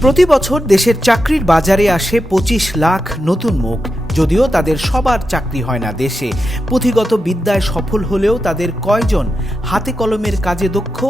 প্রতি বছর দেশের চাকরির বাজারে আসে পঁচিশ লাখ নতুন মুখ। যদিও তাদের সবার চাকরি হয় না দেশে। পুঁথিগত বিদ্যায় সফল হলেও তাদের কয়জন হাতে কলমের কাজে দক্ষ?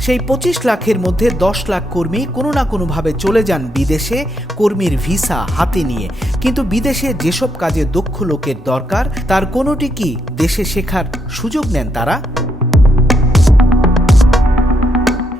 সেই পঁচিশ লাখের মধ্যে দশ লাখ কর্মী কোনো না কোনোভাবে চলে যান বিদেশে কর্মীর ভিসা হাতে নিয়ে। কিন্তু বিদেশে যেসব কাজে দক্ষ লোকের দরকার, তার কোনোটি কি দেশে শেখার সুযোগ নেন তারা?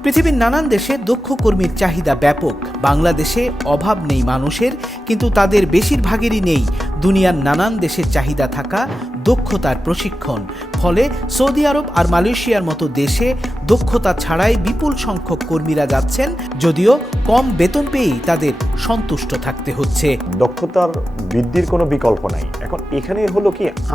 পৃথিবীর নানান দেশে দক্ষ কর্মীর চাহিদা ব্যাপক। বাংলাদেশে অভাব নেই মানুষের, কিন্তু তাদের বেশিরভাগেরই নেই। দুনিয়ার নানান দেশের চাহিদা থাকা দক্ষতার প্রশিক্ষণ। ফলে সৌদি আরব আর মালয়েশিয়ার মতো দেশে দক্ষতা ছাড়াই বিপুল সংখ্যক কর্মীরা যাচ্ছেন, যদিও কম বেতন পেয়েই তাদের সন্তুষ্ট থাকতে হচ্ছে। দক্ষতার বৃদ্ধির কোনো বিকল্প নাই। এখন এখানে হলো কি,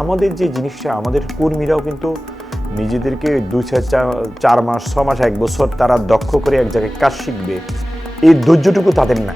আমাদের যে জিনিসটা, আমাদের কর্মীরাও কিন্তু নিজেদেরকে দুই চার চার- মাস ছ মাস এক বছর তারা দক্ষ করে এক জায়গায় কাজ শিখবে। এই ধৈর্যটুকু তাদের না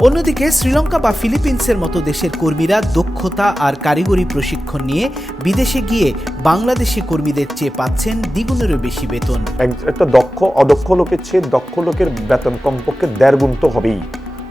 অন্যদিকে শ্রীলঙ্কা বা ফিলিপিন্সের মতো দেশের কর্মীরা দক্ষতা আর কারিগরি প্রশিক্ষণ নিয়ে বিদেশে গিয়ে বাংলাদেশি কর্মীদের চেয়ে পাচ্ছেন দ্বিগুণেরও বেশি বেতন। একটা দক্ষ অদক্ষ লোকের চেয়ে দক্ষ লোকের বেতন কমপক্ষে দেড় গুণ তো হবেই।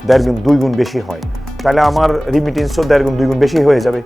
দেড় গুণ দুই গুণ বেশি হয়। তাহলে আমার রিমিটেন্সও দেড় গুণ দুই গুণ বেশি হয়ে যাবে।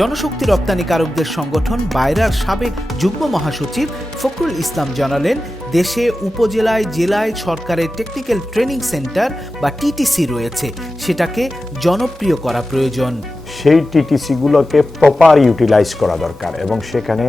জনশক্তি রপ্তানিকারকদের সংগঠন বাইরার সাবেক যুগ্ম মহাসচিব ফখরুল ইসলাম জানালেন, দেশে উপজেলায়, জেলায় সরকারের টেকনিক্যাল ট্রেনিং সেন্টার বা টিটিসি রয়েছে। সেটাকে জনপ্রিয় করা প্রয়োজন। সেই টিটিসিগুলোকে প্রপার ইউটিলাইজ করা দরকার এবং সেখানে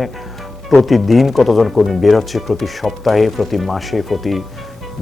প্রতিদিন কতজন কর্মী বের হচ্ছে, প্রতি সপ্তাহে, প্রতি মাসে, প্রতি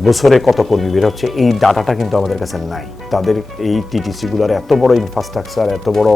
বছরে কত কর্মী বের হচ্ছে, এই ডাটাটা কিন্তু আমাদের কাছে নাই। তাদের এই টিটিসিগুলোর এত বড় ইনফ্রাস্ট্রাকচার এত বড়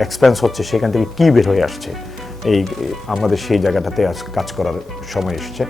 এক্সপেন্স হচ্ছে সেখান থেকে কী বের হয়ে আসছে? এই আমাদের সেই জায়গাটাতে আজ কাজ করার সময় এসছে।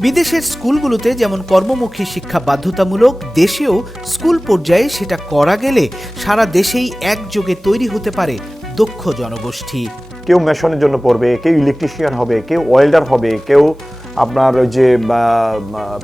বিদেশের স্কুলগুলোতে যেমন কর্মমুখী শিক্ষা বাধ্যতামূলক দেশেও স্কুল পর্যায়ে সেটা করা গেলে সারা দেশেই একযোগে তৈরি হতে পারে দক্ষ জনগোষ্ঠী। কেউ মেশনের জন্য পড়বে কেউ ইলেকট্রিশিয়ান হবে কেউ ওয়েল্ডার হবে কেউ আপনার ওই যে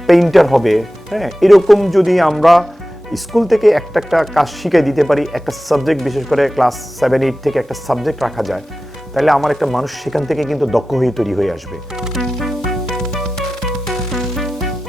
পেইন্টার হবে হ্যাঁ? এরকম যদি আমরা স্কুল থেকে একটা একটা কাজ শিখিয়ে দিতে পারি একটা সাবজেক্ট বিশেষ করে ক্লাস সেভেন এইট থেকে একটা সাবজেক্ট রাখা যায় তাহলে আমার একটা মানুষ সেখান থেকে কিন্তু দক্ষ হয়ে তৈরি হয়ে আসবে।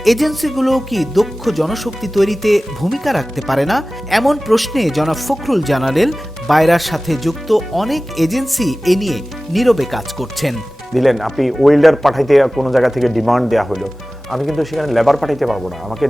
এজেন্সিগুলো কি দক্ষ জনশক্তি তৈরিতে ভূমিকা রাখতে পারে না? এমন প্রশ্নে জনাব ফখরুল জানালেন বাইরার সাথে যুক্ত অনেক এজেন্সি এ নিয়ে নীরবে কাজ করছেন। দিলেন আপনি ওয়েল্ডার পাঠাইতে কোনো জায়গা থেকে ডিমান্ড দেওয়া হলো। আমি কিন্তু সেখানে লেবার পাঠাইতে পারব না। আমাকে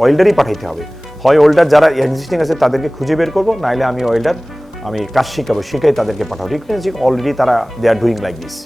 ওয়েল্ডারই পাঠাইতে হবে। হয় ওয়েল্ডার যারা এক্সিস্টিং আছে তাদেরকে খুঁজে বের করব নাইলে আমি ওয়েল্ডার আমি কাজ শিখাবো শিখাই তাদেরকে পাঠাবো রিকনেন্সিং অলরেডি তারা they are doing like this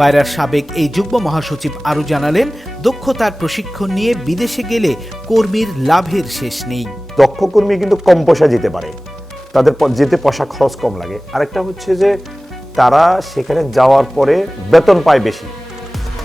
বাইরার সাবেক এই যুগ্ম মহাসচিব আরও জানালেন দক্ষতার প্রশিক্ষণ নিয়ে বিদেশে গেলে কর্মীর লাভের শেষ নেই। দক্ষ কর্মী কিন্তু কম পয়সা যেতে পারে। তাদের যেতে পয়সা খরচ কম লাগে। আরেকটা হচ্ছে যে তারা সেখানে যাওয়ার পরে বেতন পায় বেশি।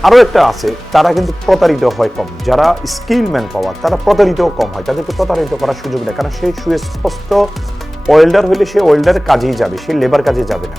আরও একটা আছে, তারা কিন্তু প্রতারিত হয় কম। যারা স্কিল ম্যান পাওয়ার তারা প্রতারিত কম হয়। তাদেরকে প্রতারিত করার সুযোগ নেই, কারণ সেই সুস্পষ্ট ওয়েল্ডার হলে সে ওয়েল্ডারের কাজেই যাবে, সে লেবার কাজে যাবে না।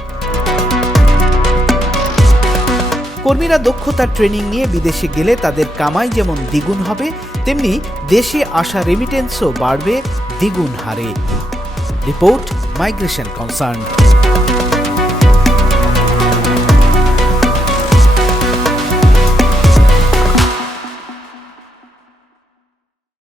কর্মীরা দক্ষতার ট্রেনিং নিয়ে বিদেশে গেলে তাদের কামাই যেমন দ্বিগুণ হবে, তেমনি দেশে আসা রেমিটেন্সও বাড়বে দ্বিগুণ হারে। Report migration concern.